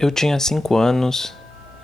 Eu tinha cinco anos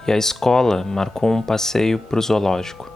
e a escola marcou um passeio para o zoológico.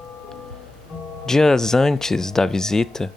Dias antes da visita,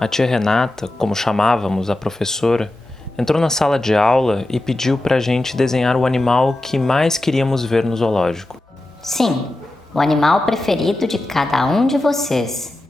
a tia Renata, como chamávamos a professora, entrou na sala de aula e pediu para a gente desenhar o animal que mais queríamos ver no zoológico. Sim, o animal preferido de cada um de vocês.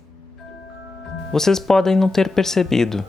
Vocês podem não ter percebido,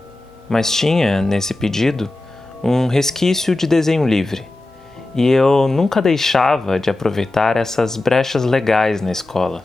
mas tinha, nesse pedido, um resquício de desenho livre e eu nunca deixava de aproveitar essas brechas legais na escola.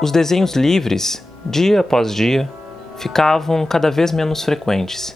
Os desenhos livres, dia após dia, ficavam cada vez menos frequentes.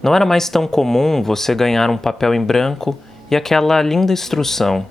Não era mais tão comum você ganhar um papel em branco e aquela linda instrução.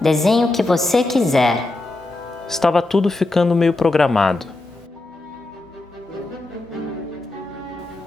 Desenhe o que você quiser. Estava tudo ficando meio programado.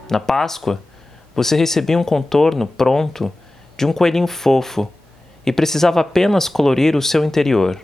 Na Páscoa, você recebia um contorno pronto de um coelhinho fofo e precisava apenas colorir o seu interior.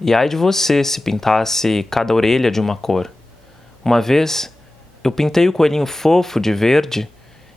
E ai de você se pintasse cada orelha de uma cor. Uma vez, eu pintei o coelhinho fofo de verde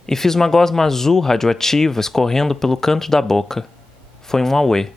e fiz uma gosma azul radioativa escorrendo pelo canto da boca. Foi um auê.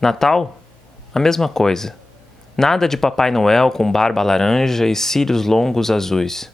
Natal? A mesma coisa. Nada de Papai Noel com barba laranja e cílios longos azuis.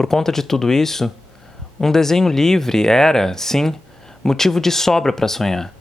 Por conta de tudo isso, um desenho livre era, sim, motivo de sobra para sonhar.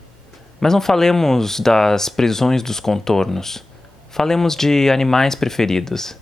Mas não falemos das prisões dos contornos. Falemos de animais preferidos.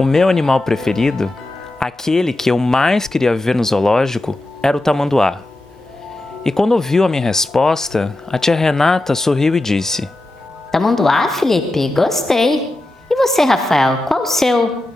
O meu animal preferido, aquele que eu mais queria ver no zoológico, era o tamanduá. E quando ouviu a minha resposta, a tia Renata sorriu e disse: Tamanduá, Felipe, gostei. E você, Rafael, qual o seu?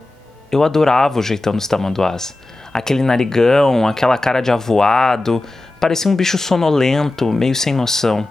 Eu adorava o jeitão dos tamanduás. Aquele narigão, aquela cara de avoado, parecia um bicho sonolento, meio sem noção.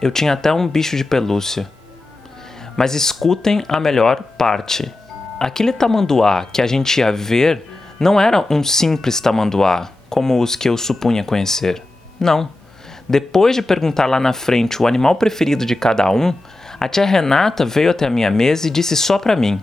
Eu tinha até um bicho de pelúcia. Mas escutem a melhor parte. Aquele tamanduá que a gente ia ver não era um simples tamanduá, como os que eu supunha conhecer. Não. Depois de perguntar lá na frente o animal preferido de cada um, a tia Renata veio até a minha mesa e disse só para mim: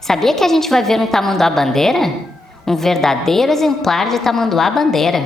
Sabia que a gente vai ver um tamanduá bandeira? Um verdadeiro exemplar de tamanduá bandeira.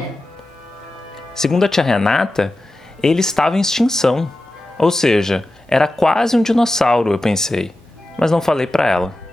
Segundo a tia Renata, ele estava em extinção. Ou seja, era quase um dinossauro, eu pensei, mas não falei para ela.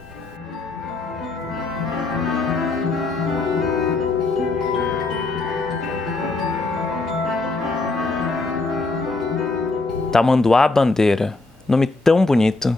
Tamanduá Bandeira. Nome tão bonito.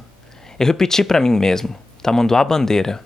Eu repeti para mim mesmo: Tamanduá Bandeira.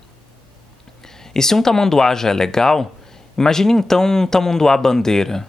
E se um tamanduá já é legal, imagine então um tamanduá bandeira.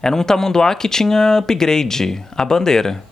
Era um tamanduá que tinha upgrade, a bandeira.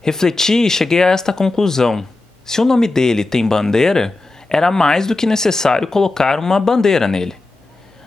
Refleti e cheguei a esta conclusão. Se o nome dele tem bandeira, era mais do que necessário colocar uma bandeira nele.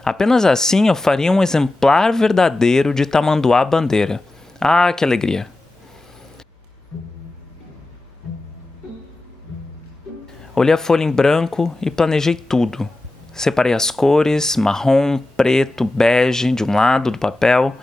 Apenas assim eu faria um exemplar verdadeiro de tamanduá bandeira. Ah, que alegria! Olhei a folha em branco e planejei tudo. Separei as cores, marrom, preto, bege de um lado do papel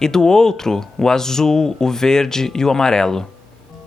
e do outro o azul, o verde e o amarelo.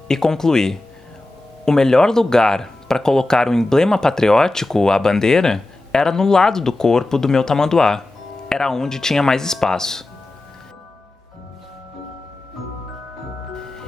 E concluí: o melhor lugar para colocar o emblema patriótico, a bandeira, era no lado do corpo do meu tamanduá. Era onde tinha mais espaço.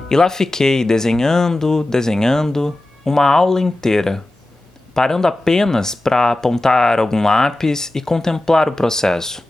E lá fiquei desenhando, desenhando, uma aula inteira, parando apenas para apontar algum lápis e contemplar o processo.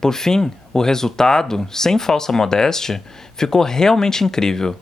Por fim, o resultado, sem falsa modéstia, ficou realmente incrível.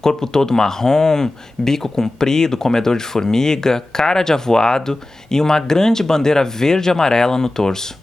Corpo todo marrom, bico comprido, comedor de formiga, cara de avoado e uma grande bandeira verde e amarela no torso.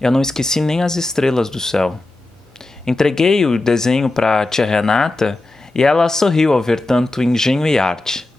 Eu não esqueci nem as estrelas do céu. Entreguei o desenho para a tia Renata e ela sorriu ao ver tanto engenho e arte.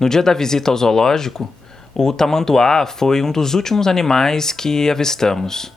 No dia da visita ao zoológico, o tamanduá foi um dos últimos animais que avistamos.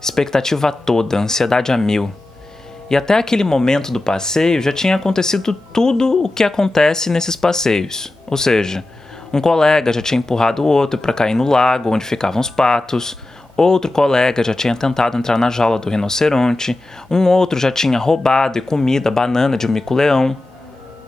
Expectativa toda, ansiedade a mil. E até aquele momento do passeio já tinha acontecido tudo o que acontece nesses passeios. Ou seja, um colega já tinha empurrado o outro para cair no lago onde ficavam os patos, outro colega já tinha tentado entrar na jaula do rinoceronte, um outro já tinha roubado e comido a banana de um mico-leão.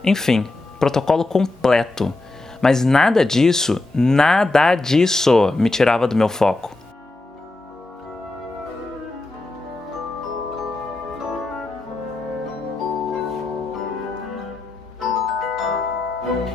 Enfim, protocolo completo. Mas nada disso, nada disso me tirava do meu foco.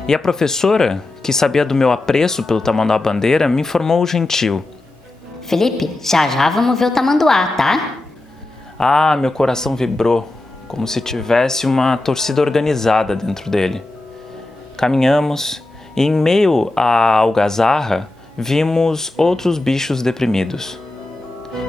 E a professora, que sabia do meu apreço pelo tamanduá bandeira, me informou gentil. Felipe, já já vamos ver o tamanduá, tá? Ah, meu coração vibrou, como se tivesse uma torcida organizada dentro dele. Caminhamos em meio à algazarra, vimos outros bichos deprimidos.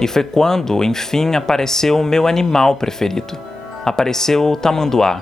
E foi quando, enfim, apareceu o meu animal preferido. Apareceu o tamanduá.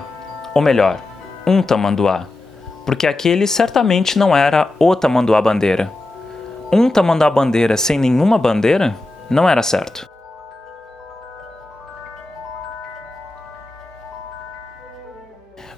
Ou melhor, um tamanduá porque aquele certamente não era o tamanduá bandeira. Um tamanduá bandeira sem nenhuma bandeira não era certo.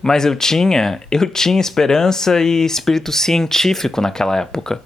Mas eu tinha, eu tinha esperança e espírito científico naquela época.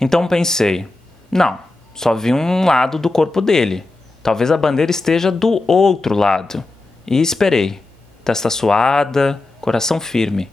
Então pensei, não, só vi um lado do corpo dele. Talvez a bandeira esteja do outro lado. E esperei. Testa suada, coração firme.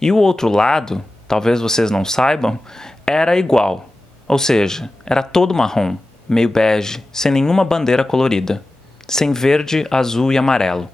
E o outro lado, talvez vocês não saibam, era igual, ou seja, era todo marrom, meio bege, sem nenhuma bandeira colorida, sem verde, azul e amarelo.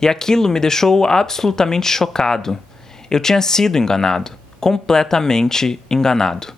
E aquilo me deixou absolutamente chocado. Eu tinha sido enganado, completamente enganado.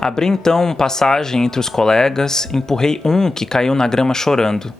Abri então passagem entre os colegas, empurrei um que caiu na grama chorando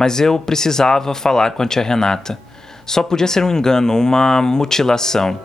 mas eu precisava falar com a tia Renata. Só podia ser um engano, uma mutilação.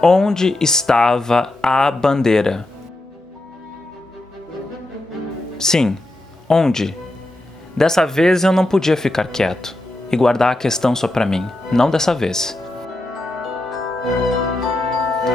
Onde estava a bandeira? Sim, onde? Dessa vez eu não podia ficar quieto e guardar a questão só para mim. Não dessa vez.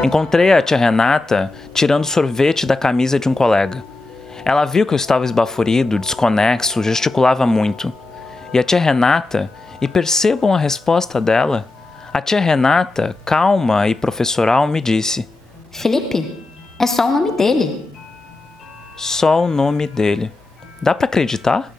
Encontrei a tia Renata tirando sorvete da camisa de um colega. Ela viu que eu estava esbaforido, desconexo, gesticulava muito e a tia Renata e percebam a resposta dela. A tia Renata, calma e professoral, me disse: Felipe, é só o nome dele. Só o nome dele. Dá para acreditar?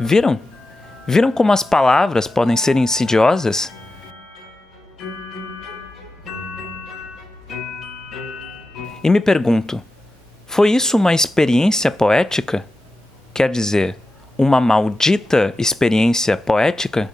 Viram? Viram como as palavras podem ser insidiosas? E me pergunto: foi isso uma experiência poética? Quer dizer, uma maldita experiência poética?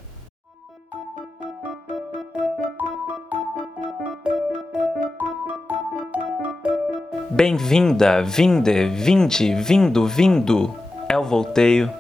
Bem-vinda, vinde, vinde, vindo, vindo. É o Volteio,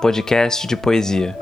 podcast de poesia.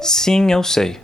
Sim, eu sei.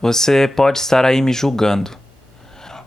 Você pode estar aí me julgando.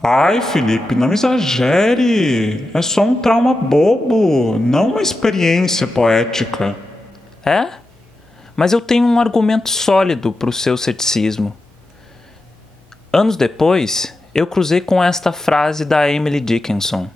Ai, Felipe, não exagere. É só um trauma bobo, não uma experiência poética. É? Mas eu tenho um argumento sólido para o seu ceticismo. Anos depois, eu cruzei com esta frase da Emily Dickinson: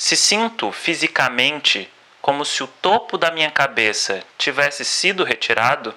Se sinto fisicamente como se o topo da minha cabeça tivesse sido retirado,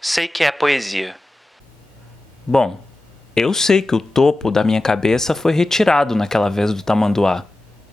sei que é poesia. Bom, eu sei que o topo da minha cabeça foi retirado naquela vez do tamanduá.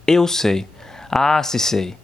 Eu sei. Ah, se sei.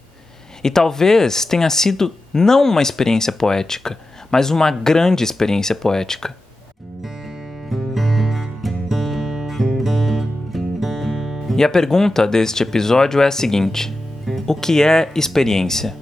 E talvez tenha sido não uma experiência poética, mas uma grande experiência poética. E a pergunta deste episódio é a seguinte: O que é experiência?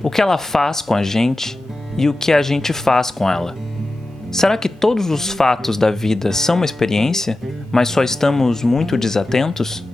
O que ela faz com a gente e o que a gente faz com ela? Será que todos os fatos da vida são uma experiência, mas só estamos muito desatentos?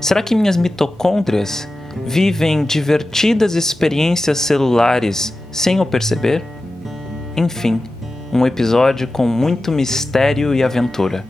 Será que minhas mitocôndrias vivem divertidas experiências celulares sem eu perceber? Enfim, um episódio com muito mistério e aventura.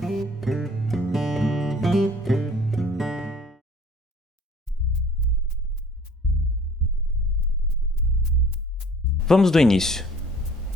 Vamos do início.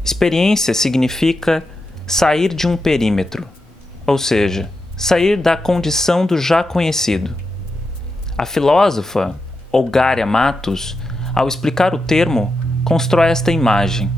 Experiência significa sair de um perímetro, ou seja, sair da condição do já conhecido. A filósofa Olgária Matos, ao explicar o termo, constrói esta imagem.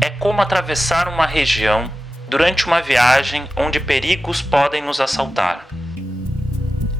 É como atravessar uma região durante uma viagem onde perigos podem nos assaltar.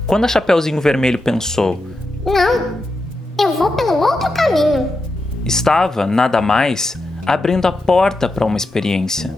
Quando a Chapeuzinho Vermelho pensou, Não, eu vou pelo outro caminho. Estava, nada mais, abrindo a porta para uma experiência.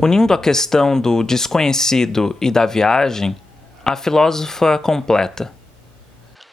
Unindo a questão do desconhecido e da viagem, a filósofa completa.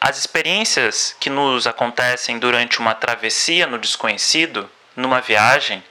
As experiências que nos acontecem durante uma travessia no desconhecido, numa viagem,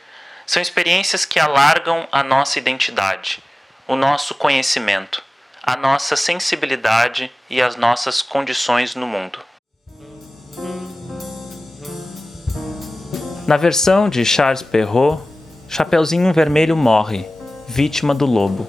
são experiências que alargam a nossa identidade, o nosso conhecimento, a nossa sensibilidade e as nossas condições no mundo. Na versão de Charles Perrault, Chapeuzinho Vermelho morre, vítima do lobo.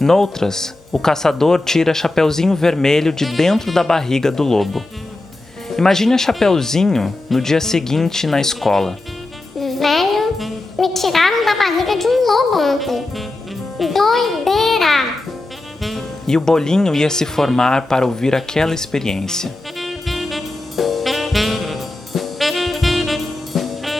Noutras, o caçador tira Chapeuzinho Vermelho de dentro da barriga do lobo. Imagine a Chapeuzinho no dia seguinte na escola. Velho, me tiraram da barriga de um lobo ontem. Doideira! E o bolinho ia se formar para ouvir aquela experiência.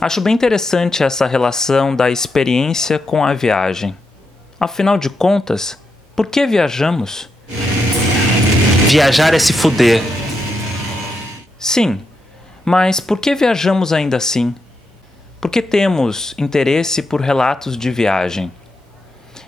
Acho bem interessante essa relação da experiência com a viagem. Afinal de contas, por que viajamos? Viajar é se fuder. Sim, mas por que viajamos ainda assim? Por que temos interesse por relatos de viagem?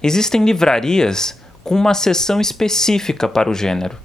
Existem livrarias com uma seção específica para o gênero: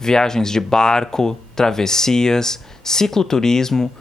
viagens de barco, travessias, cicloturismo,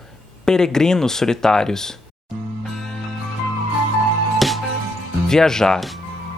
peregrinos solitários. Viajar,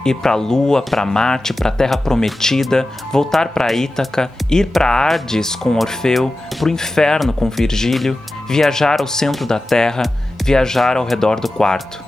ir para a Lua, para Marte, para a Terra Prometida, voltar para Ítaca, ir para Hades com Orfeu, para o inferno com Virgílio, viajar ao centro da Terra, viajar ao redor do quarto.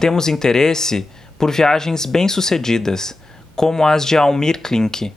Temos interesse por viagens bem-sucedidas, como as de Almir Klink,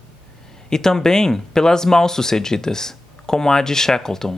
e também pelas mal-sucedidas, como a de Shackleton.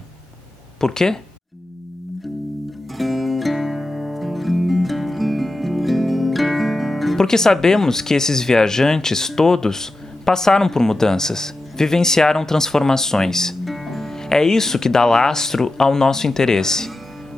Por quê? Porque sabemos que esses viajantes todos passaram por mudanças, vivenciaram transformações. É isso que dá lastro ao nosso interesse.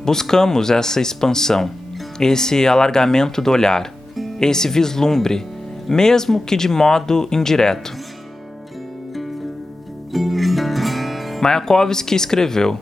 Buscamos essa expansão, esse alargamento do olhar, esse vislumbre, mesmo que de modo indireto. Mayakovsky escreveu: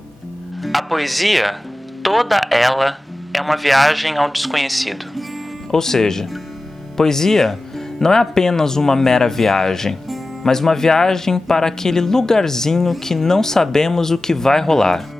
A poesia, toda ela, é uma viagem ao desconhecido. Ou seja, poesia não é apenas uma mera viagem, mas uma viagem para aquele lugarzinho que não sabemos o que vai rolar.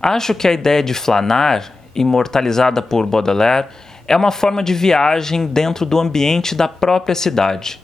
Acho que a ideia de flanar, imortalizada por Baudelaire, é uma forma de viagem dentro do ambiente da própria cidade.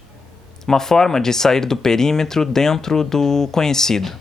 Uma forma de sair do perímetro dentro do conhecido.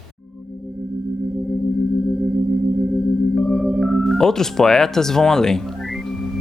Outros poetas vão além.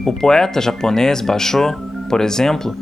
O poeta japonês Basho, por exemplo,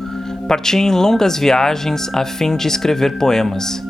partia em longas viagens a fim de escrever poemas.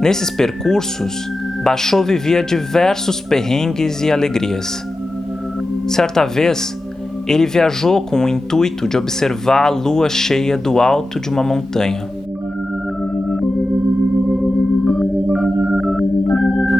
Nesses percursos, Basho vivia diversos perrengues e alegrias. Certa vez, ele viajou com o intuito de observar a lua cheia do alto de uma montanha.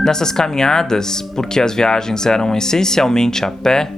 Nessas caminhadas, porque as viagens eram essencialmente a pé,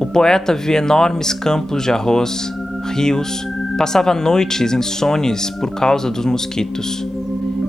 o poeta via enormes campos de arroz, rios, passava noites insones por causa dos mosquitos.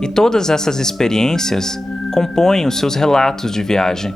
E todas essas experiências compõem os seus relatos de viagem,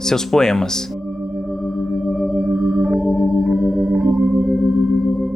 seus poemas.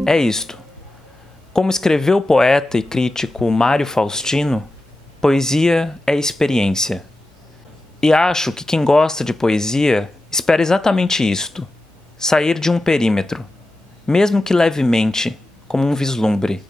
É isto. Como escreveu o poeta e crítico Mário Faustino, poesia é experiência. E acho que quem gosta de poesia espera exatamente isto: sair de um perímetro, mesmo que levemente, como um vislumbre.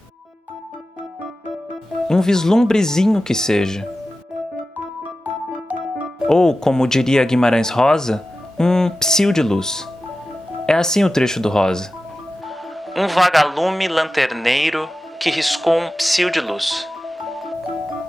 Um vislumbrezinho que seja. Ou, como diria Guimarães Rosa, um psil de luz. É assim o trecho do Rosa. Um vagalume lanterneiro que riscou um psil de luz.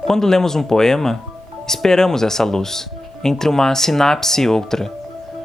Quando lemos um poema, esperamos essa luz, entre uma sinapse e outra,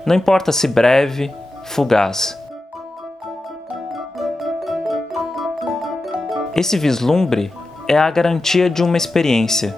não importa se breve, fugaz. Esse vislumbre é a garantia de uma experiência.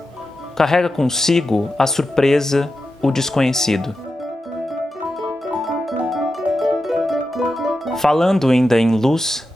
Carrega consigo a surpresa, o desconhecido. Falando ainda em luz,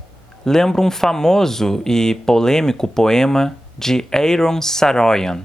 lembro um famoso e polêmico poema de Aaron Saroyan.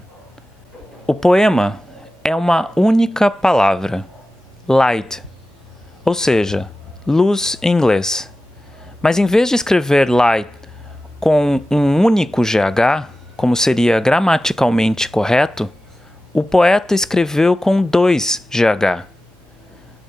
O poema é uma única palavra, light, ou seja, luz em inglês. Mas em vez de escrever light com um único GH, como seria gramaticalmente correto, o poeta escreveu com dois GH.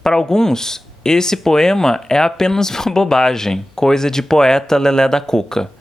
Para alguns, esse poema é apenas uma bobagem, coisa de poeta Lelé da Cuca.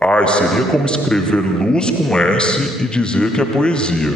Ai, seria como escrever luz com S e dizer que é poesia.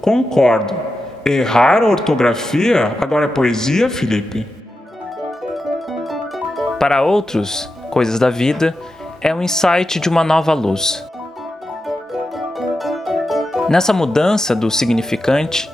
Concordo. Errar a ortografia agora é poesia, Felipe? Para outros, coisas da vida, é o insight de uma nova luz. Nessa mudança do significante,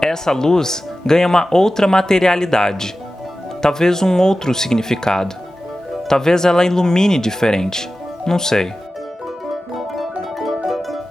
essa luz ganha uma outra materialidade, talvez um outro significado. Talvez ela ilumine diferente, não sei.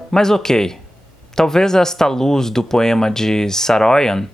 Mas ok, talvez esta luz do poema de Saroyan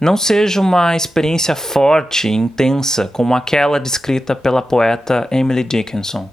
não seja uma experiência forte e intensa como aquela descrita pela poeta Emily Dickinson.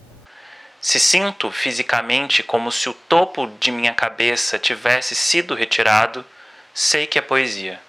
Se sinto fisicamente como se o topo de minha cabeça tivesse sido retirado, sei que é poesia.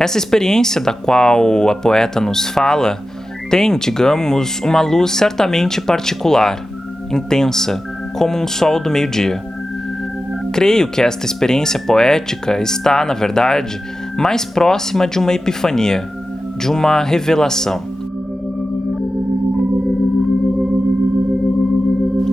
Essa experiência da qual a poeta nos fala tem, digamos, uma luz certamente particular, intensa, como um sol do meio-dia. Creio que esta experiência poética está, na verdade, mais próxima de uma epifania, de uma revelação.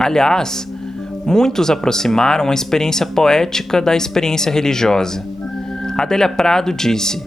Aliás, muitos aproximaram a experiência poética da experiência religiosa. Adélia Prado disse: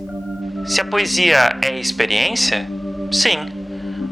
Se a poesia é experiência, sim.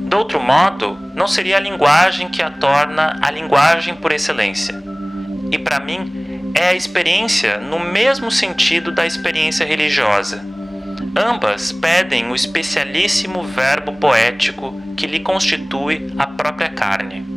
De outro modo, não seria a linguagem que a torna a linguagem por excelência. E para mim, é a experiência no mesmo sentido da experiência religiosa. Ambas pedem o especialíssimo verbo poético que lhe constitui a própria carne.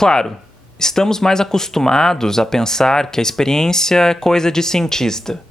Claro, estamos mais acostumados a pensar que a experiência é coisa de cientista.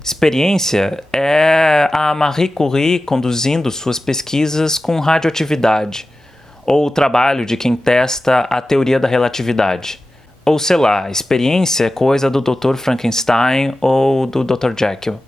Experiência é a Marie Curie conduzindo suas pesquisas com radioatividade, ou o trabalho de quem testa a teoria da relatividade. Ou sei lá, experiência é coisa do Dr. Frankenstein ou do Dr. Jekyll.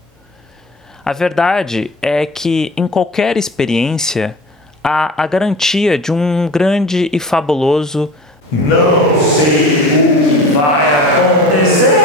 A verdade é que em qualquer experiência há a garantia de um grande e fabuloso não sei o que vai acontecer.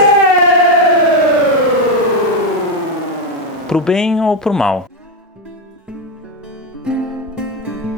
Pro bem ou pro mal.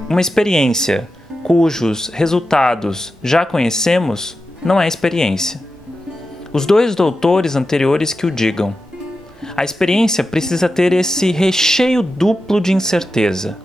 Uma experiência cujos resultados já conhecemos não é experiência. Os dois doutores anteriores que o digam. A experiência precisa ter esse recheio duplo de incerteza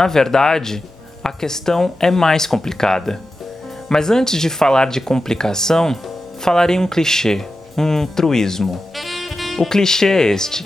Na verdade, a questão é mais complicada. Mas antes de falar de complicação, falarei um clichê, um truísmo. O clichê é este: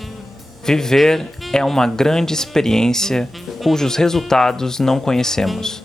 viver é uma grande experiência cujos resultados não conhecemos.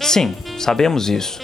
Sim, sabemos isso,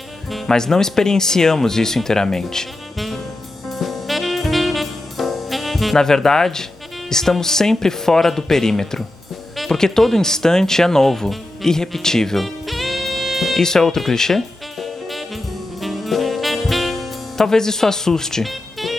mas não experienciamos isso inteiramente. Na verdade, estamos sempre fora do perímetro porque todo instante é novo, irrepetível. Isso é outro clichê? Talvez isso assuste.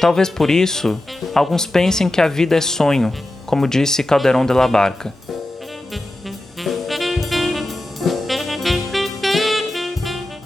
Talvez por isso alguns pensem que a vida é sonho, como disse Caldeirão de la Barca.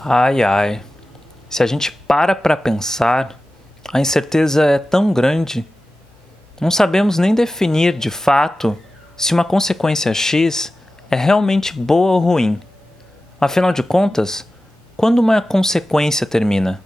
Ai ai. Se a gente para para pensar, a incerteza é tão grande. Não sabemos nem definir de fato se uma consequência X é realmente boa ou ruim. Afinal de contas, quando uma consequência termina?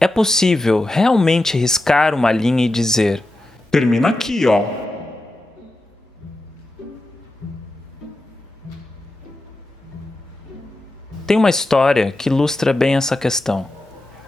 É possível realmente riscar uma linha e dizer: Termina aqui, ó. Tem uma história que ilustra bem essa questão.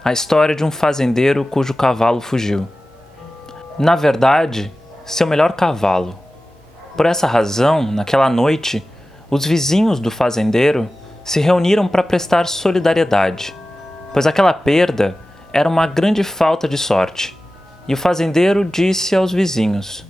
a história de um fazendeiro cujo cavalo fugiu. Na verdade, seu melhor cavalo. Por essa razão, naquela noite, os vizinhos do fazendeiro se reuniram para prestar solidariedade, pois aquela perda era uma grande falta de sorte. E o fazendeiro disse aos vizinhos: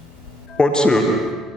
Pode ser.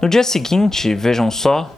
No dia seguinte, vejam só,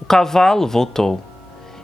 o cavalo voltou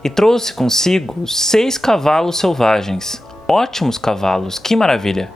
e trouxe consigo seis cavalos selvagens. Ótimos cavalos, que maravilha!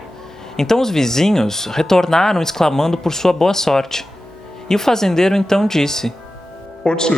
Então os vizinhos retornaram exclamando por sua boa sorte. E o fazendeiro então disse: Pode ser.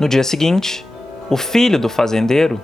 No dia seguinte, o filho do fazendeiro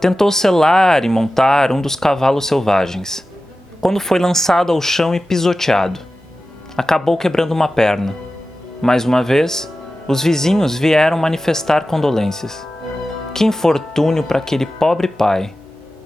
tentou selar e montar um dos cavalos selvagens. Quando foi lançado ao chão e pisoteado, acabou quebrando uma perna. Mais uma vez, os vizinhos vieram manifestar condolências. Que infortúnio para aquele pobre pai!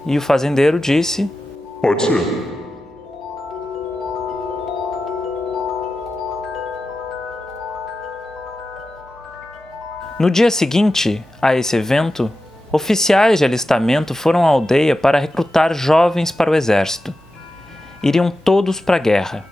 E o fazendeiro disse: Pode ser. No dia seguinte a esse evento, oficiais de alistamento foram à aldeia para recrutar jovens para o exército. Iriam todos para a guerra.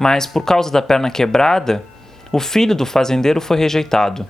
Mas por causa da perna quebrada, o filho do fazendeiro foi rejeitado.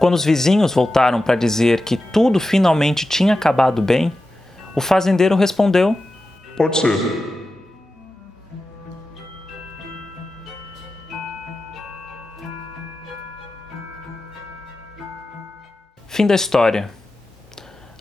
Quando os vizinhos voltaram para dizer que tudo finalmente tinha acabado bem, o fazendeiro respondeu: Pode ser. Fim da história.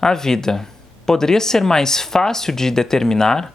A vida poderia ser mais fácil de determinar?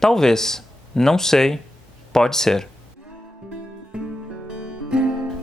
Talvez. Não sei. Pode ser.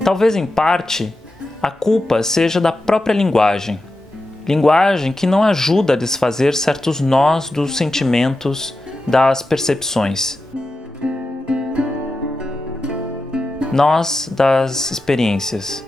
Talvez em parte a culpa seja da própria linguagem. Linguagem que não ajuda a desfazer certos nós dos sentimentos, das percepções. Nós das experiências.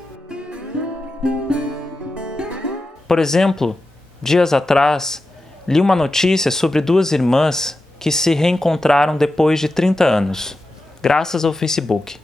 Por exemplo, dias atrás, li uma notícia sobre duas irmãs que se reencontraram depois de 30 anos, graças ao Facebook.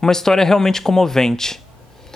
Uma história realmente comovente.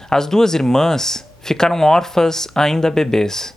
As duas irmãs ficaram órfãs ainda bebês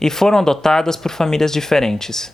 e foram adotadas por famílias diferentes.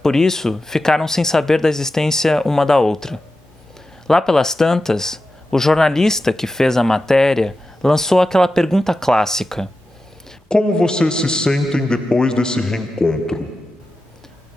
Por isso, ficaram sem saber da existência uma da outra. Lá pelas tantas, o jornalista que fez a matéria lançou aquela pergunta clássica: como vocês se sentem depois desse reencontro?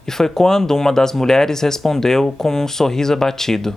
E foi quando uma das mulheres respondeu com um sorriso abatido: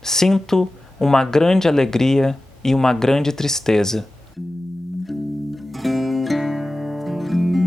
Sinto uma grande alegria e uma grande tristeza.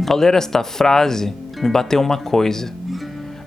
Ao ler esta frase, me bateu uma coisa,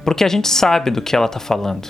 porque a gente sabe do que ela está falando.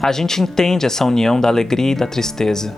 A gente entende essa união da alegria e da tristeza.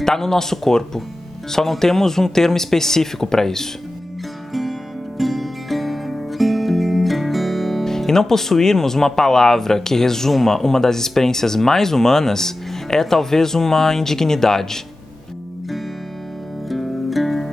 Está no nosso corpo só não temos um termo específico para isso. E não possuirmos uma palavra que resuma uma das experiências mais humanas é talvez uma indignidade.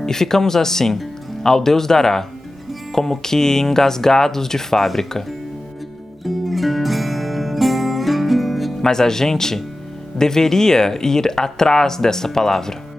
E ficamos assim, ao Deus dará, como que engasgados de fábrica. Mas a gente deveria ir atrás dessa palavra.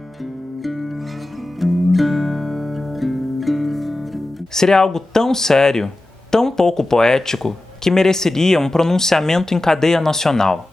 seria algo tão sério, tão pouco poético, que mereceria um pronunciamento em cadeia nacional.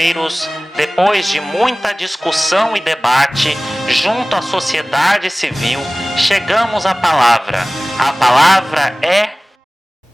Brasileiros, depois de muita discussão e debate junto à sociedade civil, chegamos à palavra. A palavra é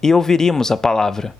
e ouviríamos a palavra.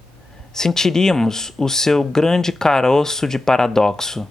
Sentiríamos o seu grande caroço de paradoxo,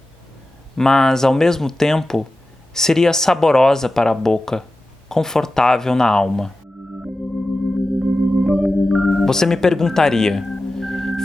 mas ao mesmo tempo seria saborosa para a boca, confortável na alma. Você me perguntaria: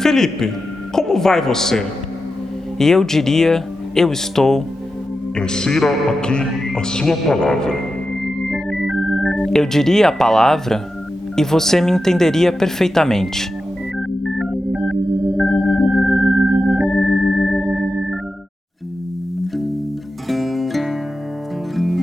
Felipe, como vai você? E eu diria: Eu estou. Insira aqui a sua palavra. Eu diria a palavra e você me entenderia perfeitamente.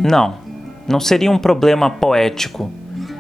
Não, não seria um problema poético.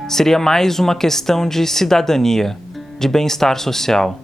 Seria mais uma questão de cidadania, de bem-estar social.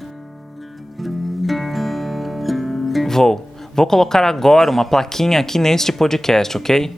Vou. Vou colocar agora uma plaquinha aqui neste podcast, ok?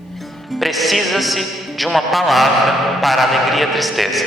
Precisa-se de uma palavra para alegria e tristeza.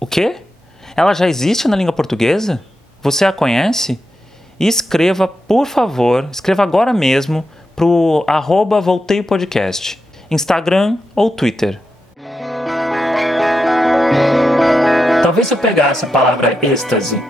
O quê? Ela já existe na língua portuguesa? Você a conhece? Escreva, por favor, escreva agora mesmo pro arroba Volteio Podcast, Instagram ou Twitter. Talvez eu pegasse a palavra êxtase,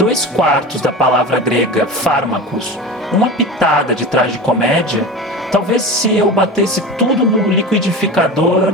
dois quartos da palavra grega fármacos, uma pitada de traje comédia, talvez se eu batesse tudo no liquidificador.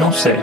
Não sei.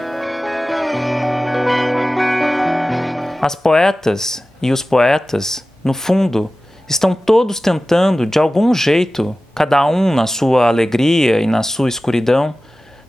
As poetas e os poetas, no fundo, estão todos tentando, de algum jeito, cada um na sua alegria e na sua escuridão,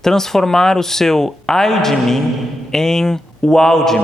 transformar o seu ai de mim em uau de.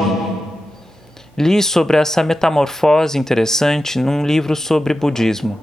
Li sobre essa metamorfose interessante num livro sobre budismo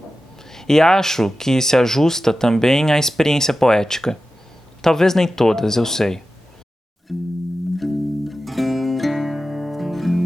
e acho que se ajusta também à experiência poética. Talvez nem todas, eu sei.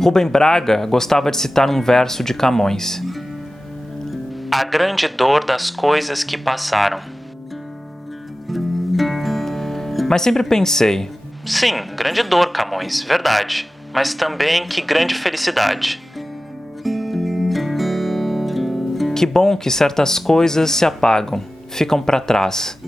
Rubem Braga gostava de citar um verso de Camões. A grande dor das coisas que passaram. Mas sempre pensei, sim, grande dor, Camões, verdade, mas também que grande felicidade. Que bom que certas coisas se apagam, ficam para trás.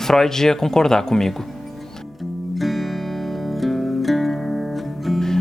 Freud ia concordar comigo.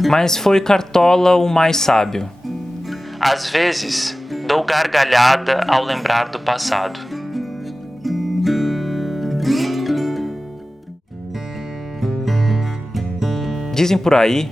Mas foi Cartola o mais sábio. Às vezes, dou gargalhada ao lembrar do passado. Dizem por aí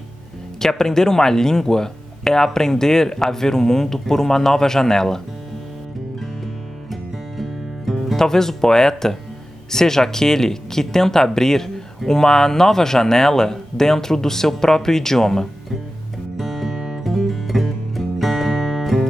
que aprender uma língua é aprender a ver o mundo por uma nova janela. Talvez o poeta seja aquele que tenta abrir uma nova janela dentro do seu próprio idioma.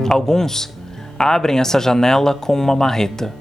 Alguns abrem essa janela com uma marreta,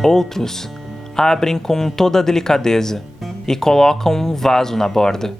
outros abrem com toda a delicadeza e colocam um vaso na borda.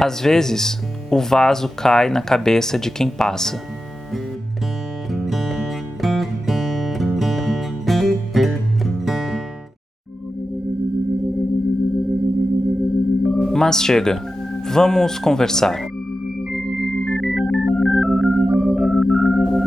Às vezes, o vaso cai na cabeça de quem passa. Mas chega, vamos conversar.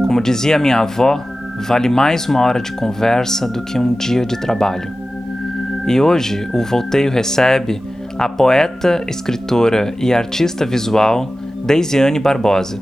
Como dizia minha avó, vale mais uma hora de conversa do que um dia de trabalho. E hoje o Volteio recebe a poeta, escritora e artista visual Deisiane Barbosa.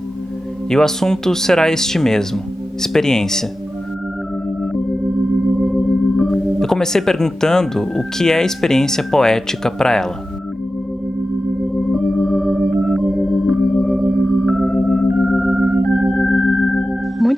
E o assunto será este mesmo: experiência. Eu comecei perguntando o que é experiência poética para ela.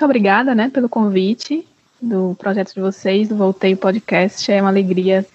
muito obrigada, né, pelo convite do projeto de vocês, do Voltei Podcast. É uma alegria.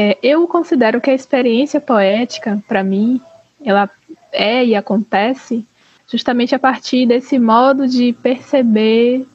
É, eu considero que a experiência poética, para mim, ela é e acontece justamente a partir desse modo de perceber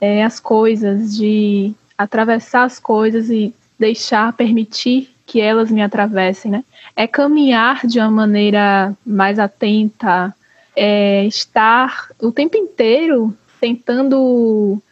é, as coisas, de atravessar as coisas e deixar, permitir que elas me atravessem, né? É caminhar de uma maneira mais atenta, é estar o tempo inteiro tentando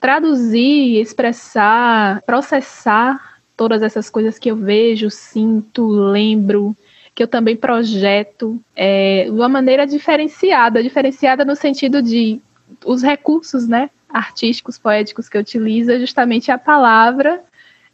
traduzir, expressar, processar todas essas coisas que eu vejo, sinto, lembro, que eu também projeto é, de uma maneira diferenciada, diferenciada no sentido de os recursos, né, artísticos, poéticos que eu utilizo é justamente a palavra,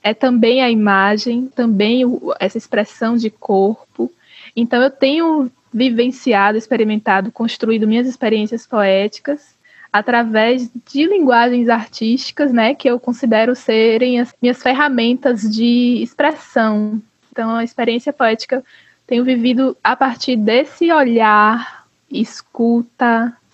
é também a imagem, também o, essa expressão de corpo. Então eu tenho vivenciado, experimentado, construído minhas experiências poéticas através de linguagens artísticas, né, que eu considero serem as minhas ferramentas de expressão. Então, a experiência poética tenho vivido a partir desse olhar, escuta,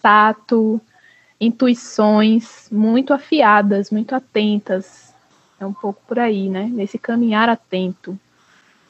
tato, intuições muito afiadas, muito atentas. É um pouco por aí, né? Nesse caminhar atento.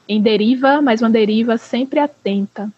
Em deriva, mas uma deriva sempre atenta.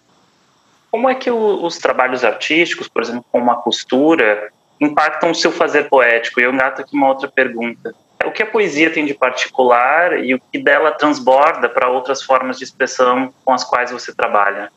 Como é que os trabalhos artísticos, por exemplo, como a costura, impactam o seu fazer poético? E eu engato aqui uma outra pergunta. O que a poesia tem de particular e o que dela transborda para outras formas de expressão com as quais você trabalha?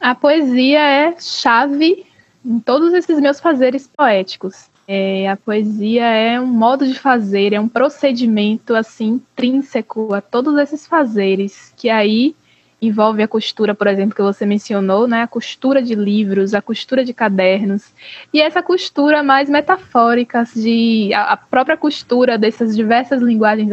A poesia é chave em todos esses meus fazeres poéticos. É, a poesia é um modo de fazer, é um procedimento assim intrínseco a todos esses fazeres que aí envolve a costura, por exemplo, que você mencionou, né? A costura de livros, a costura de cadernos e essa costura mais metafórica de a própria costura dessas diversas linguagens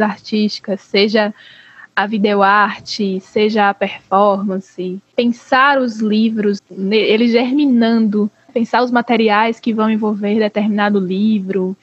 artísticas, seja a videoarte, seja a performance, pensar os livros, eles germinando pensar os materiais que vão envolver determinado livro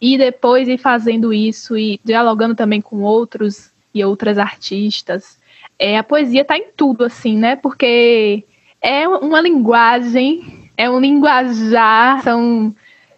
e depois ir fazendo isso e dialogando também com outros e outras artistas. É, a poesia está em tudo, assim, né? Porque é uma linguagem, é um linguajar, são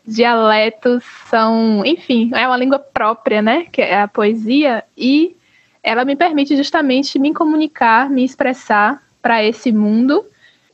dialetos, são, enfim, é uma língua própria, né? Que é a poesia e ela me permite justamente me comunicar, me expressar para esse mundo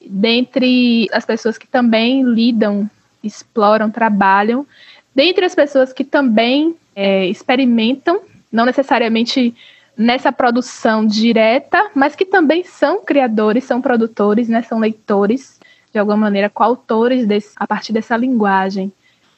dentre as pessoas que também lidam, exploram, trabalham, dentre as pessoas que também é, experimentam, não necessariamente nessa produção direta, mas que também são criadores, são produtores, né, são leitores, de alguma maneira, coautores desse, a partir dessa linguagem.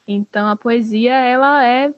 Então, a poesia, ela é,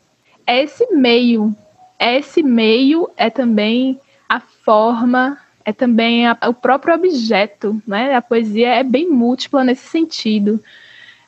é esse meio, é esse meio, é também a forma é também a, o próprio objeto, né? A poesia é bem múltipla nesse sentido.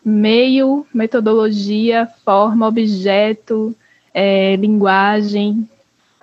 Meio, metodologia, forma, objeto, é, linguagem.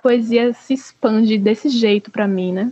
Poesia se expande desse jeito para mim, né?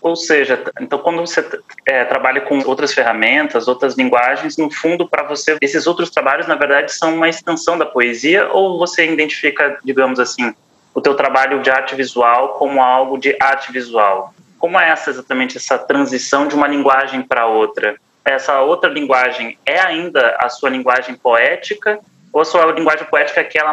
Ou seja, então quando você é, trabalha com outras ferramentas, outras linguagens, no fundo, para você, esses outros trabalhos, na verdade, são uma extensão da poesia, ou você identifica, digamos assim, o teu trabalho de arte visual como algo de arte visual. Como é essa exatamente essa transição de uma linguagem para outra? Essa outra linguagem é ainda a sua linguagem poética ou a sua linguagem poética é aquela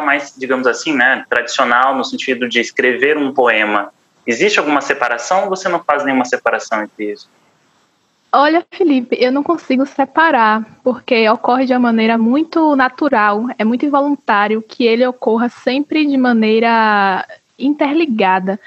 mais, digamos assim, né, tradicional no sentido de escrever um poema? Existe alguma separação ou você não faz nenhuma separação entre isso? Olha, Felipe, eu não consigo separar, porque ocorre de uma maneira muito natural, é muito involuntário que ele ocorra sempre de maneira interligada.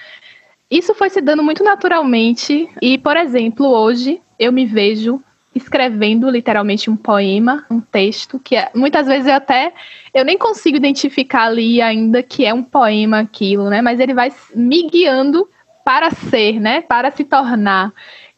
Isso foi se dando muito naturalmente, e, por exemplo, hoje eu me vejo escrevendo literalmente um poema, um texto, que é, muitas vezes eu até eu nem consigo identificar ali ainda que é um poema aquilo, né? Mas ele vai me guiando para ser, né? Para se tornar.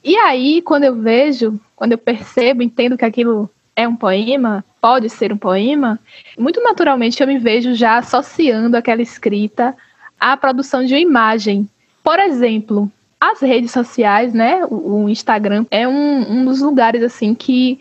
E aí, quando eu vejo, quando eu percebo, entendo que aquilo é um poema, pode ser um poema, muito naturalmente eu me vejo já associando aquela escrita à produção de uma imagem. Por exemplo, as redes sociais, né? O, Instagram é um, um dos lugares assim que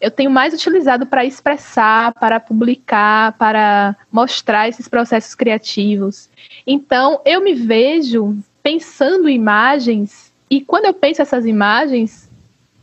eu tenho mais utilizado para expressar, para publicar, para mostrar esses processos criativos. Então, eu me vejo pensando imagens e quando eu penso essas imagens,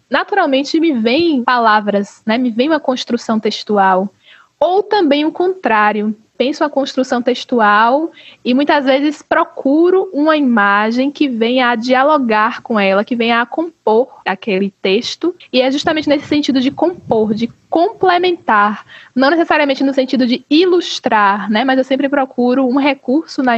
naturalmente me vêm palavras, né? Me vem uma construção textual. Ou também o contrário, penso a construção textual e muitas vezes procuro uma imagem que venha a dialogar com ela, que venha a compor aquele texto. E é justamente nesse sentido de compor, de complementar, não necessariamente no sentido de ilustrar, né? Mas eu sempre procuro um recurso na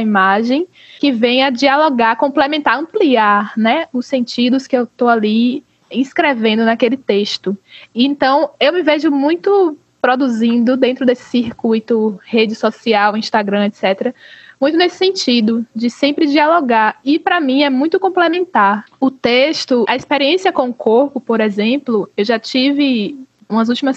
imagem que venha dialogar, complementar, ampliar, né? Os sentidos que eu estou ali escrevendo naquele texto. Então, eu me vejo muito produzindo dentro desse circuito, rede social, Instagram, etc. Muito nesse sentido, de sempre dialogar. E para mim é muito complementar. O texto, a experiência com o corpo, por exemplo, eu já tive umas últimas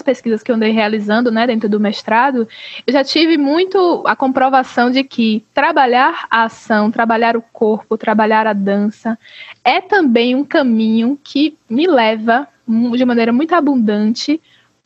pesquisas que eu andei realizando, né, dentro do mestrado, eu já tive muito a comprovação de que trabalhar a ação, trabalhar o corpo, trabalhar a dança é também um caminho que me leva de maneira muito abundante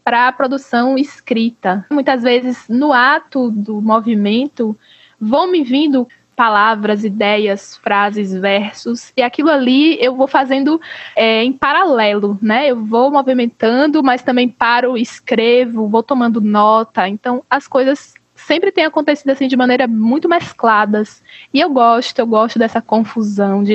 para a produção escrita. Muitas vezes, no ato do movimento, vão me vindo palavras, ideias, frases, versos, e aquilo ali eu vou fazendo é, em paralelo, né? Eu vou movimentando, mas também paro, escrevo, vou tomando nota. Então, as coisas sempre têm acontecido assim de maneira muito mescladas. E eu gosto, eu gosto dessa confusão de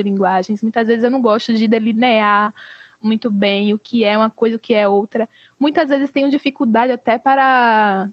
linguagens. Muitas vezes eu não gosto de delinear muito bem o que é uma coisa, o que é outra. Muitas vezes tenho dificuldade até para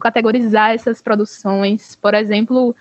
categorizar essas produções. Por exemplo,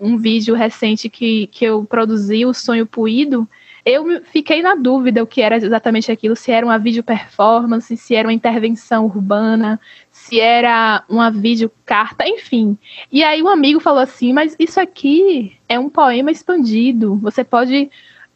um vídeo recente que, que eu produzi, O Sonho Puído, eu fiquei na dúvida o que era exatamente aquilo, se era uma vídeo performance, se era uma intervenção urbana, se era uma videocarta, enfim. E aí um amigo falou assim, mas isso aqui é um poema expandido, você pode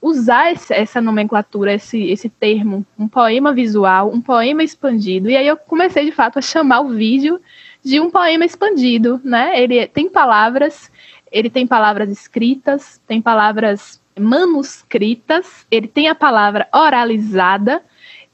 usar essa nomenclatura, esse, esse termo, um poema visual, um poema expandido. E aí eu comecei de fato a chamar o vídeo de um poema expandido, né? Ele tem palavras, ele tem palavras escritas, tem palavras manuscritas, ele tem a palavra oralizada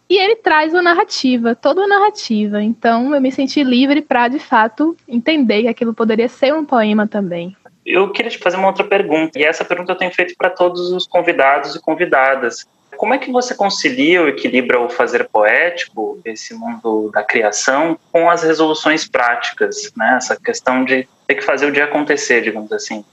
e ele traz uma narrativa, toda uma narrativa. Então eu me senti livre para de fato entender que aquilo poderia ser um poema também. Eu queria te fazer uma outra pergunta, e essa pergunta eu tenho feito para todos os convidados e convidadas. Como é que você concilia ou equilibra o fazer poético, esse mundo da criação, com as resoluções práticas, né? Essa questão de ter que fazer o dia acontecer, digamos assim.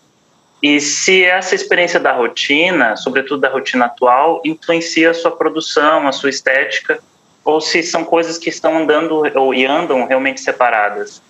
E se essa experiência da rotina, sobretudo da rotina atual, influencia a sua produção, a sua estética, ou se são coisas que estão andando ou e andam realmente separadas?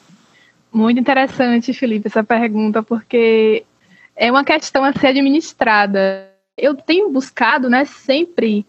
Muito interessante, Felipe, essa pergunta, porque é uma questão a ser administrada. Eu tenho buscado, né, sempre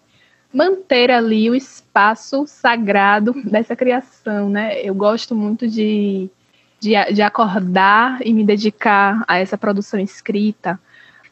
manter ali o espaço sagrado dessa criação, né? Eu gosto muito de de, de acordar e me dedicar a essa produção escrita,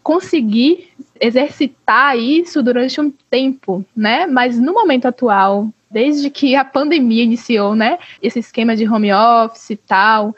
conseguir exercitar isso durante um tempo, né? Mas no momento atual, desde que a pandemia iniciou, né? Esse esquema de home office e tal,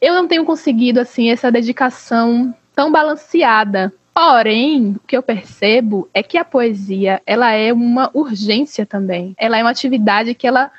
eu não tenho conseguido assim essa dedicação tão balanceada. Porém, o que eu percebo é que a poesia, ela é uma urgência também. Ela é uma atividade que ela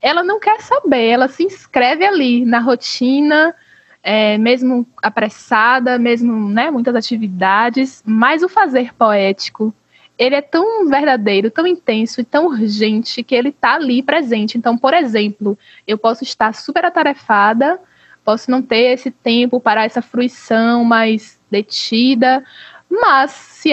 ela não quer saber, ela se inscreve ali na rotina, é, mesmo apressada, mesmo né, muitas atividades, mas o fazer poético ele é tão verdadeiro, tão intenso e tão urgente que ele está ali presente. Então, por exemplo, eu posso estar super atarefada, posso não ter esse tempo para essa fruição mais detida, mas se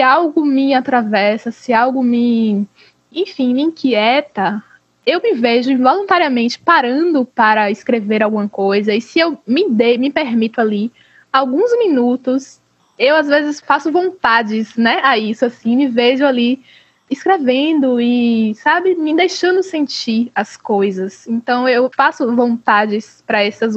algo me atravessa, se algo me, enfim, me inquieta, eu me vejo involuntariamente parando para escrever alguma coisa, e se eu me dei, me permito ali alguns minutos, eu às vezes faço vontades, né, a isso, assim, me vejo ali escrevendo e, sabe, me deixando sentir as coisas. Então eu passo vontades para essas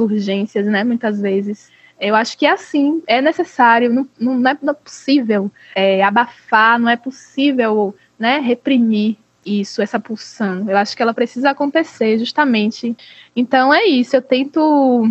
urgências, né, muitas vezes. Eu acho que é assim, é necessário, não, não, é, não é possível é, abafar, não é possível né, reprimir isso, essa pulsão. Eu acho que ela precisa acontecer, justamente. Então é isso, eu tento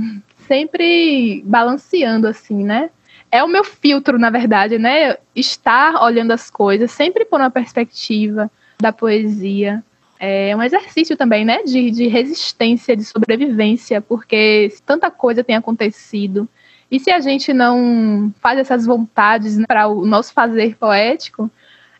sempre balanceando assim, né? É o meu filtro, na verdade, né? Estar olhando as coisas, sempre por uma perspectiva da poesia. É um exercício também, né? De, de resistência, de sobrevivência, porque tanta coisa tem acontecido. E se a gente não faz essas vontades né, para o nosso fazer poético,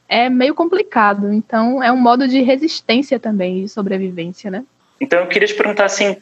é meio complicado. Então, é um modo de resistência também, de sobrevivência, né? Então, eu queria te perguntar assim,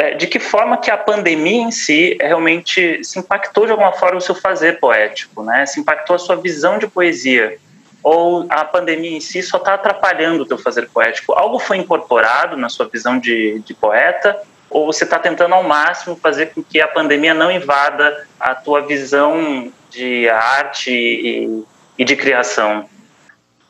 é, de que forma que a pandemia em si realmente se impactou de alguma forma o seu fazer poético, né? Se impactou a sua visão de poesia? Ou a pandemia em si só está atrapalhando o teu fazer poético? Algo foi incorporado na sua visão de, de poeta? Ou você está tentando ao máximo fazer com que a pandemia não invada a tua visão de arte e, e de criação?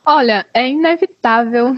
Olha, é inevitável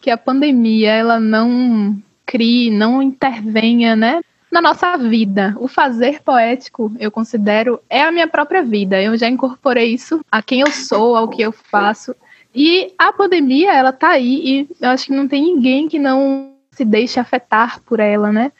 que a pandemia ela não crie, não intervenha, né, na nossa vida. O fazer poético, eu considero, é a minha própria vida. Eu já incorporei isso a quem eu sou, ao que eu faço. E a pandemia, ela tá aí e eu acho que não tem ninguém que não se deixe afetar por ela, né?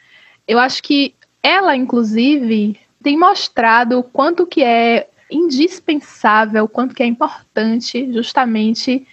Eu acho que ela, inclusive, tem mostrado o quanto que é indispensável, quanto que é importante justamente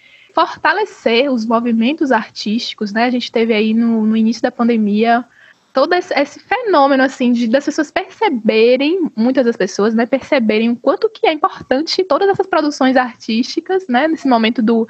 fortalecer os movimentos artísticos, né? A gente teve aí no, no início da pandemia todo esse, esse, fenômeno assim de das pessoas perceberem, muitas das pessoas, né, perceberem o quanto que é importante todas essas produções artísticas, né, nesse momento do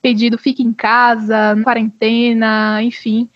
pedido fique em casa, quarentena, enfim,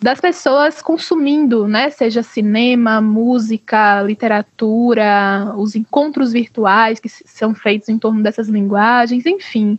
das pessoas consumindo, né? Seja cinema, música, literatura, os encontros virtuais que são feitos em torno dessas linguagens, enfim.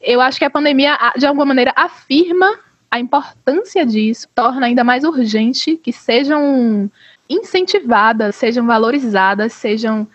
Eu acho que a pandemia, de alguma maneira, afirma a importância disso torna ainda mais urgente que sejam incentivadas, sejam valorizadas, sejam,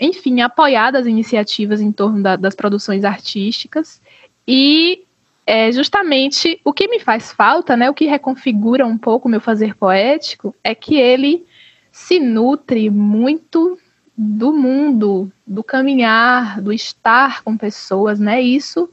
enfim, apoiadas iniciativas em torno da, das produções artísticas. E é justamente o que me faz falta, né, o que reconfigura um pouco o meu fazer poético, é que ele se nutre muito do mundo, do caminhar, do estar com pessoas, né? Isso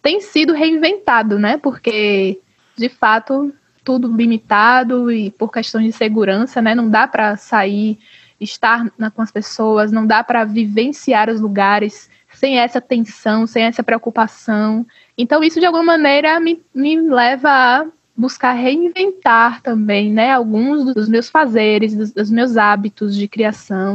tem sido reinventado, né? Porque de fato tudo limitado e por questões de segurança, né? Não dá para sair, estar na, com as pessoas, não dá para vivenciar os lugares sem essa tensão, sem essa preocupação. Então isso de alguma maneira me, me leva a buscar reinventar também, né? Alguns dos meus fazeres, dos, dos meus hábitos de criação,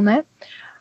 né?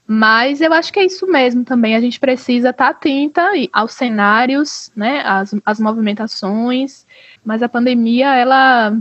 Mas eu acho que é isso mesmo também. A gente precisa estar tá atenta aos cenários, né, às, às movimentações. Mas a pandemia, ela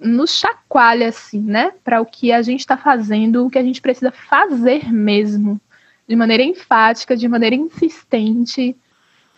nos chacoalha, assim, né, para o que a gente está fazendo, o que a gente precisa fazer mesmo, de maneira enfática, de maneira insistente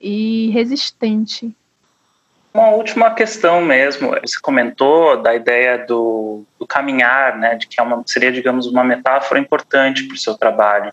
e resistente. Uma última questão mesmo, você comentou da ideia do, do caminhar, né, de que é uma, seria, digamos, uma metáfora importante para o seu trabalho.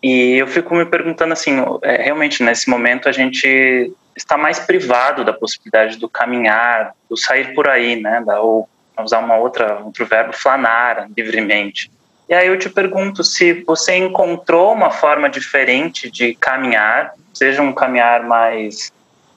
E eu fico me perguntando assim, é, realmente nesse momento a gente está mais privado da possibilidade do caminhar, do sair por aí, né, da, ou usar uma outra outro verbo, flanar livremente. E aí eu te pergunto se você encontrou uma forma diferente de caminhar, seja um caminhar mais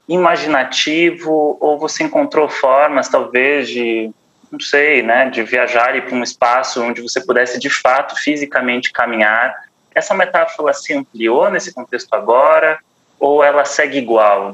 imaginativo ou você encontrou formas talvez de não sei, né, de viajar para um espaço onde você pudesse de fato fisicamente caminhar. Essa metáfora se ampliou nesse contexto agora ou ela segue igual?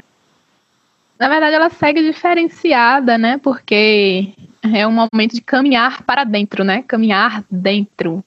Na verdade, ela segue diferenciada, né? Porque é um momento de caminhar para dentro, né? Caminhar dentro.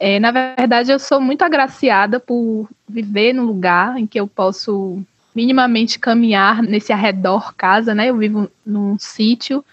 É, na verdade, eu sou muito agraciada por viver num lugar em que eu posso minimamente caminhar nesse arredor casa, né? Eu vivo num sítio,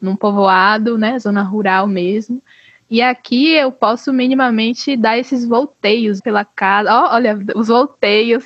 num povoado, né? Zona rural mesmo. E aqui eu posso minimamente dar esses volteios pela casa. Oh, olha, os volteios.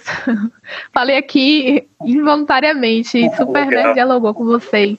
Falei aqui involuntariamente, super né, dialogou com vocês.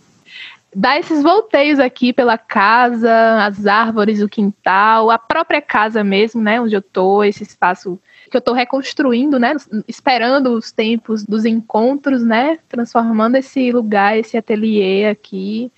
Dar esses volteios aqui pela casa, as árvores, o quintal, a própria casa mesmo, né? Onde eu tô, esse espaço que eu estou reconstruindo, né? Esperando os tempos dos encontros, né? Transformando esse lugar, esse ateliê aqui.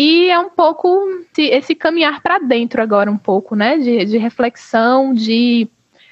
E é um pouco esse caminhar para dentro agora, um pouco, né? De, de reflexão, de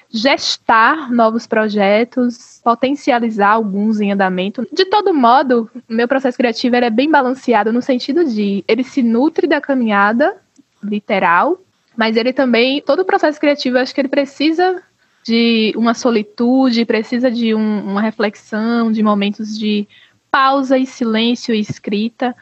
gestar novos projetos, potencializar alguns em andamento. De todo modo, meu processo criativo é bem balanceado no sentido de ele se nutre da caminhada literal, mas ele também, todo o processo criativo, acho que ele precisa de uma solitude, precisa de um, uma reflexão, de momentos de pausa e silêncio e escrita.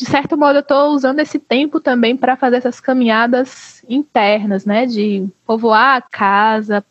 De certo modo, eu estou usando esse tempo também para fazer essas caminhadas internas, né? De povoar a casa,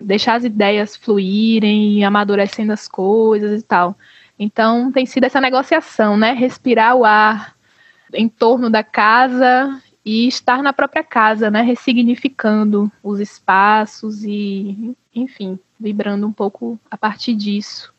deixar as ideias fluírem, amadurecendo as coisas e tal. Então, tem sido essa negociação, né? Respirar o ar em torno da casa e estar na própria casa, né, ressignificando os espaços e, enfim, vibrando um pouco a partir disso.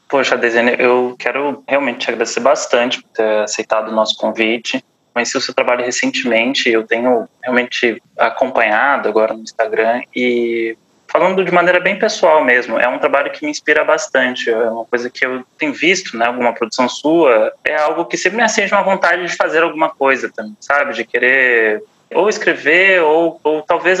Poxa, Desene, eu quero realmente te agradecer bastante por ter aceitado o nosso convite. Conheci o seu trabalho recentemente, eu tenho realmente acompanhado agora no Instagram e falando de maneira bem pessoal mesmo, é um trabalho que me inspira bastante, é uma coisa que eu tenho visto, né, alguma produção sua, é algo que sempre me acende uma vontade de fazer alguma coisa também, sabe, de querer ou escrever ou, ou talvez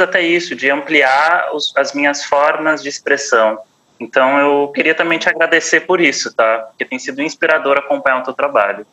até isso, de ampliar os, as minhas formas de expressão. Então eu queria também te agradecer por isso, tá? Porque tem sido inspirador acompanhar o teu trabalho.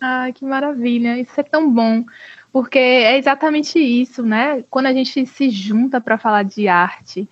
Ai, que maravilha, isso é tão bom porque é exatamente isso, né? Quando a gente se junta para falar de arte,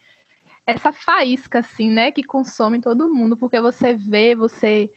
essa faísca, assim, né, que consome todo mundo, porque você vê, você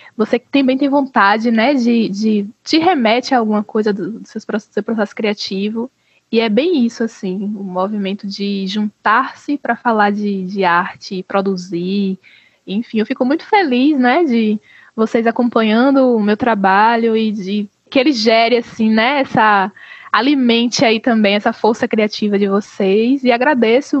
você também tem vontade, né, de, de te remete a alguma coisa do, do seu, seu processo criativo. E é bem isso, assim, o movimento de juntar-se para falar de, de arte, produzir. Enfim, eu fico muito feliz, né, de vocês acompanhando o meu trabalho e de que ele gere, assim, né, essa alimente aí também essa força criativa de vocês e agradeço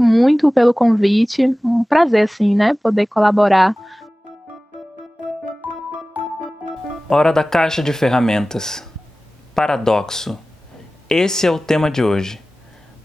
muito pelo convite, um prazer assim, né, poder colaborar. Hora da caixa de ferramentas. Paradoxo. Esse é o tema de hoje.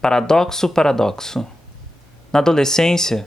Paradoxo, paradoxo. Na adolescência,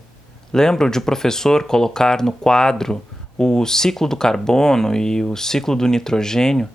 lembro de o professor colocar no quadro o ciclo do carbono e o ciclo do nitrogênio,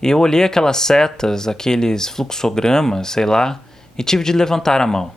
e eu olhei aquelas setas, aqueles fluxogramas, sei lá, e tive de levantar a mão.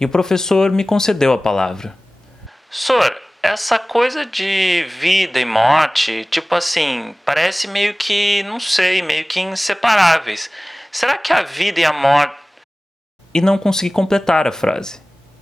E o professor me concedeu a palavra. Sor, essa coisa de vida e morte, tipo assim, parece meio que, não sei, meio que inseparáveis. Será que a vida e a morte. E não consegui completar a frase,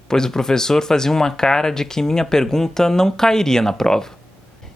pois o professor fazia uma cara de que minha pergunta não cairia na prova.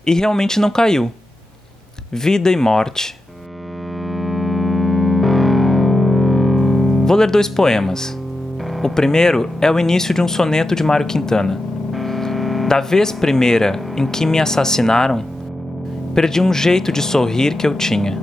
E realmente não caiu. Vida e morte. Vou ler dois poemas. O primeiro é o início de um soneto de Mário Quintana. Da vez primeira em que me assassinaram, perdi um jeito de sorrir que eu tinha.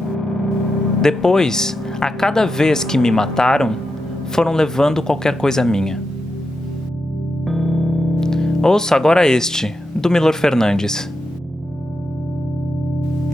Depois, a cada vez que me mataram, foram levando qualquer coisa minha. Ouça agora este, do Milor Fernandes.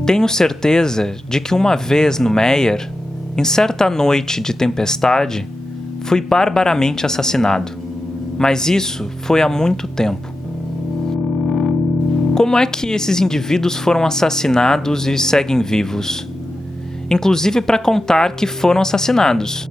Tenho certeza de que uma vez no Meyer, em certa noite de tempestade, fui barbaramente assassinado. Mas isso foi há muito tempo. Como é que esses indivíduos foram assassinados e seguem vivos? Inclusive para contar que foram assassinados.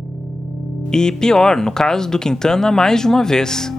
E pior, no caso do Quintana, mais de uma vez.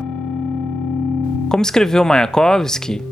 Como escreveu Mayakovsky,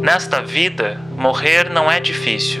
nesta vida, morrer não é difícil.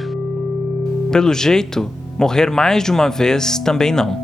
Pelo jeito, morrer mais de uma vez também não.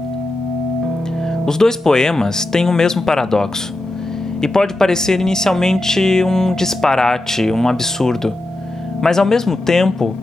Os dois poemas têm o mesmo paradoxo e pode parecer inicialmente um disparate, um absurdo, mas ao mesmo tempo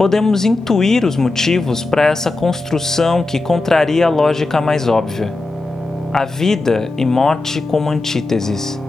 podemos intuir os motivos para essa construção que contraria a lógica mais óbvia. A vida e morte como antíteses.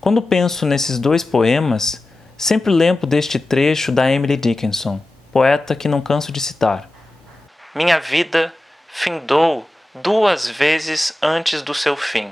Quando penso nesses dois poemas, sempre lembro deste trecho da Emily Dickinson, poeta que não canso de citar. Minha vida findou duas vezes antes do seu fim.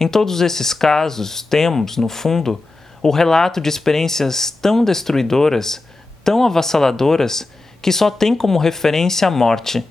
Em todos esses casos, temos, no fundo, o relato de experiências tão destruidoras, tão avassaladoras, que só tem como referência a morte,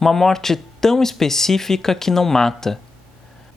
uma morte tão específica que não mata.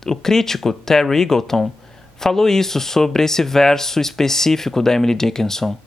O crítico Terry Eagleton falou isso sobre esse verso específico da Emily Dickinson.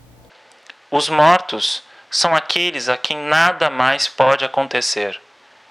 Os mortos são aqueles a quem nada mais pode acontecer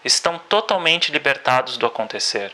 estão totalmente libertados do acontecer.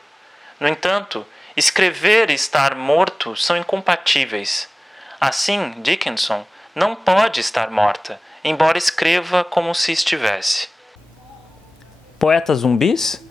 No entanto, escrever e estar morto são incompatíveis. Assim, Dickinson não pode estar morta, embora escreva como se estivesse. Poetas zumbis?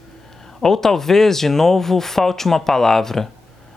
Ou talvez, de novo, falte uma palavra.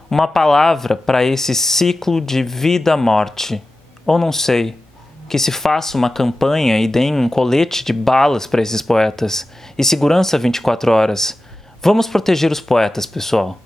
Uma palavra para esse ciclo de vida-morte. Ou não sei que se faça uma campanha e deem um colete de balas para esses poetas e segurança 24 horas. Vamos proteger os poetas, pessoal.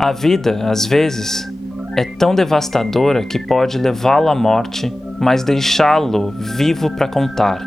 A vida, às vezes, é tão devastadora que pode levá-lo à morte, mas deixá-lo vivo para contar.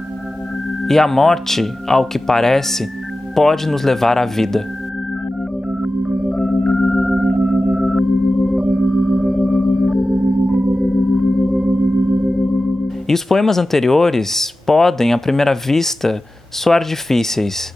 E a morte, ao que parece, pode nos levar à vida. E os poemas anteriores podem, à primeira vista, soar difíceis,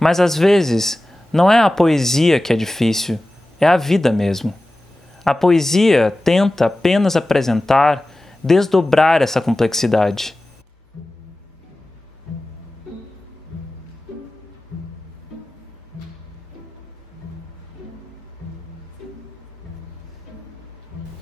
mas às vezes não é a poesia que é difícil, é a vida mesmo. A poesia tenta apenas apresentar, desdobrar essa complexidade.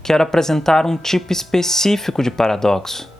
Quero apresentar um tipo específico de paradoxo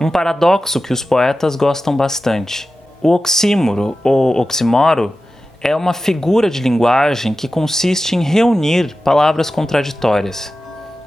um paradoxo que os poetas gostam bastante. O oxímoro ou oximoro é uma figura de linguagem que consiste em reunir palavras contraditórias.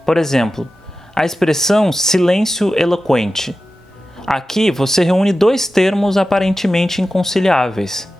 Por exemplo, a expressão silêncio eloquente. Aqui você reúne dois termos aparentemente inconciliáveis.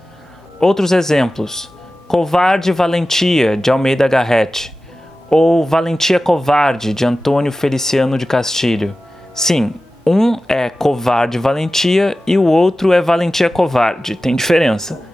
Outros exemplos: covarde valentia de Almeida Garrett ou valentia covarde de Antônio Feliciano de Castilho. Sim, um é covarde valentia e o outro é valentia covarde, tem diferença.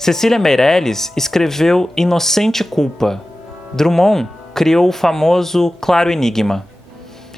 Cecília Meirelles escreveu Inocente Culpa. Drummond criou o famoso claro enigma.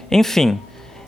Enfim,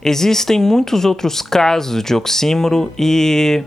existem muitos outros casos de oxímoro e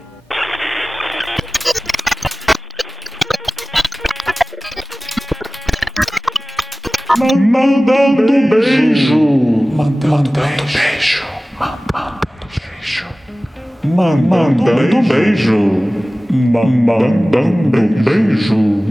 Mandando beijo. Mandando beijo. Mandando beijo. Mandando beijo. Mandando beijo.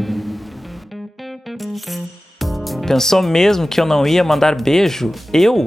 Pensou mesmo que eu não ia mandar beijo? Eu?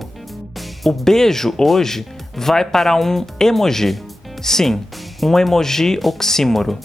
O beijo hoje vai para um emoji. Sim, um emoji oxímoro.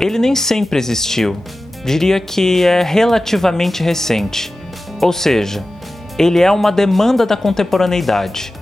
Ele nem sempre existiu. Diria que é relativamente recente. Ou seja, ele é uma demanda da contemporaneidade.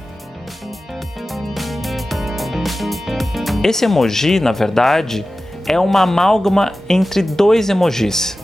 Esse emoji, na verdade, é uma amálgama entre dois emojis.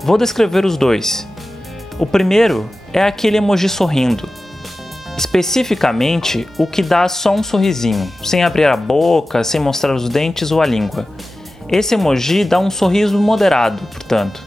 Vou descrever os dois. O primeiro é aquele emoji sorrindo. Especificamente, o que dá só um sorrisinho, sem abrir a boca, sem mostrar os dentes ou a língua. Esse emoji dá um sorriso moderado, portanto.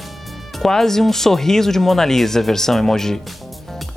Quase um sorriso de Mona Lisa, versão emoji.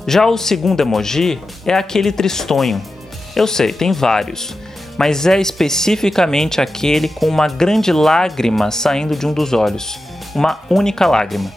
Já o segundo emoji é aquele tristonho. Eu sei, tem vários, mas é especificamente aquele com uma grande lágrima saindo de um dos olhos, uma única lágrima.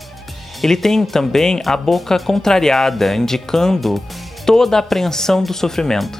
Ele tem também a boca contrariada, indicando toda a apreensão do sofrimento.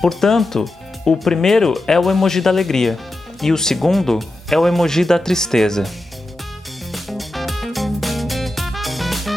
Portanto, o primeiro é o emoji da alegria e o segundo é o emoji da tristeza.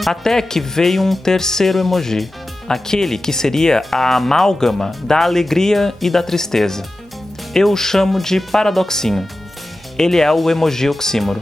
Até que veio um terceiro emoji, aquele que seria a amálgama da alegria e da tristeza. Eu o chamo de paradoxinho. Ele é o emoji oxímoro.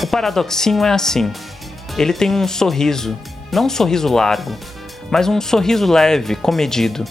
O paradoxinho é assim: ele tem um sorriso, não um sorriso largo, mas um sorriso leve, comedido.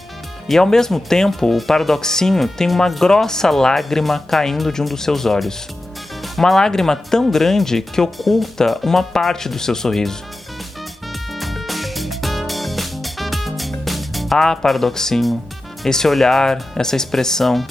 E ao mesmo tempo, o paradoxinho tem uma grossa lágrima caindo de um dos seus olhos. Uma lágrima tão grande que oculta uma parte do seu sorriso. Ah, paradoxinho, esse olhar, essa expressão.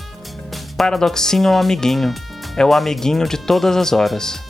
Paradoxinho é um amiguinho, é o amiguinho de todas as horas.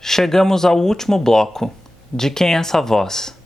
Chegamos ao último bloco. De quem é essa voz?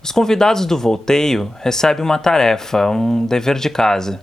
Os convidados do volteio recebem uma tarefa, um dever de casa.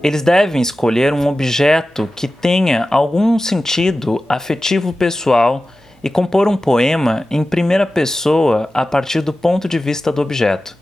Eles devem escolher um objeto que tenha algum sentido afetivo pessoal e compor um poema em primeira pessoa a partir do ponto de vista do objeto.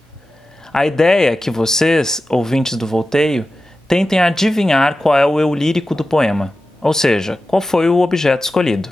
A ideia é que vocês, ouvintes do volteio, tentem adivinhar qual é o eu lírico do poema, ou seja, qual foi o objeto escolhido.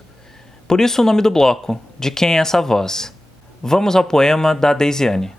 Por isso o nome do bloco, De Quem é essa voz? Vamos ao poema da Deisiane.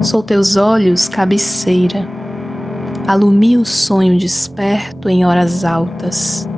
Sou teus olhos cabeceira, alumio o sonho desperto em horas altas,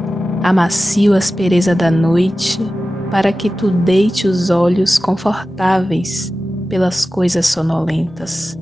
amacio a aspereza da noite, para que tu deite os olhos confortáveis pelas coisas sonolentas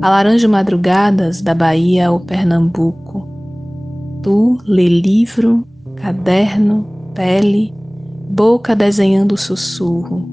Alaranjo madrugadas da Bahia ao Pernambuco. Tu lê livro, caderno, pele, boca desenhando sussurro.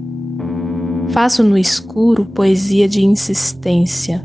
Faço no escuro poesia de insistência.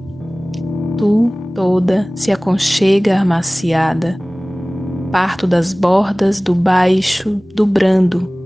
Tu, toda, se aconchega armaciada. Parto das bordas do baixo, do brando,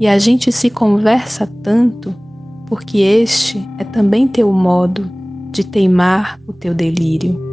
e a gente se conversa tanto, porque este é também teu modo de teimar o teu delírio.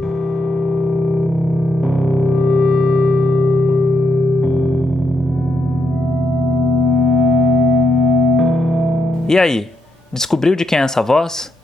E aí, descobriu de quem é essa voz?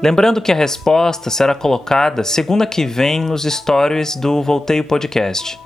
Lembrando que a resposta será colocada segunda que vem nos stories do Volteio Podcast.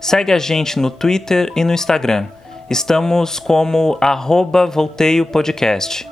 Segue a gente no Twitter e no Instagram. Estamos como arroba Volteio Podcast.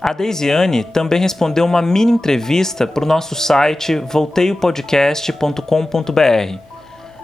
A Deisiane também respondeu uma mini entrevista para o nosso site volteiopodcast.com.br.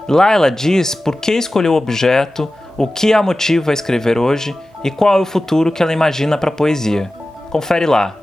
Lá ela diz por que escolheu o objeto, o que a motiva a escrever hoje e qual é o futuro que ela imagina para a poesia. Confere lá.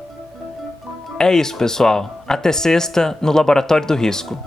É isso, pessoal. Até sexta no Laboratório do Risco.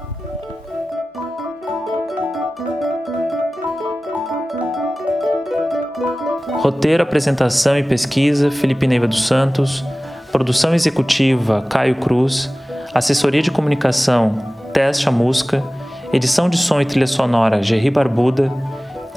Roteiro, apresentação e pesquisa: Felipe Neiva dos Santos. Produção executiva: Caio Cruz. Assessoria de comunicação: Tess Chamusca. Edição de som e trilha sonora: Gerry Barbuda.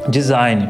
Design: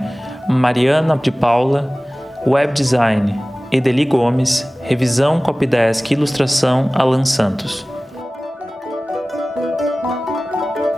Mariana de Paula. Web design: Edeli Gomes. Revisão, copydesk ilustração: Alan Santos.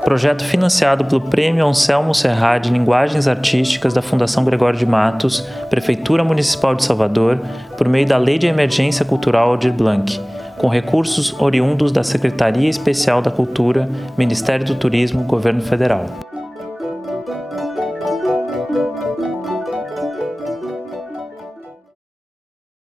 Projeto financiado pelo Prêmio Anselmo Serra de Linguagens Artísticas da Fundação Gregório de Matos, Prefeitura Municipal de Salvador, por meio da Lei de Emergência Cultural Aldir Blanc, com recursos oriundos da Secretaria Especial da Cultura, Ministério do Turismo, Governo Federal.